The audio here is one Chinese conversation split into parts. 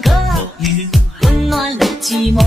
歌温暖了寂寞。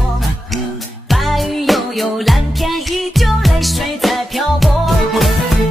白云悠悠蓝天依旧泪水在漂泊。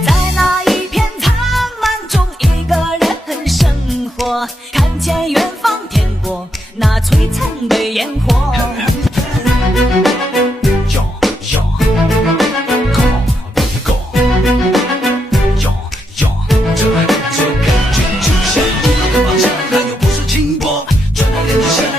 在那一片苍茫中一个人生活。看见远方天国那璀璨的烟火。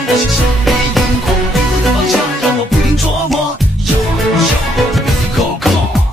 那些谁的眼眶，迷雾的方向，让我不停琢磨。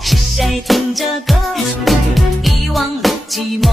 是谁听着歌遗忘了寂寞，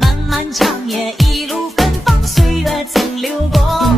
漫漫长夜，一路芬芳，岁月曾流过。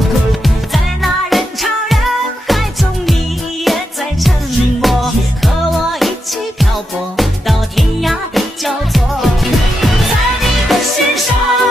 在那人潮人海中，你也在沉默，和我一起漂泊到天涯的交错，在你的心上。